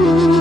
Ooh.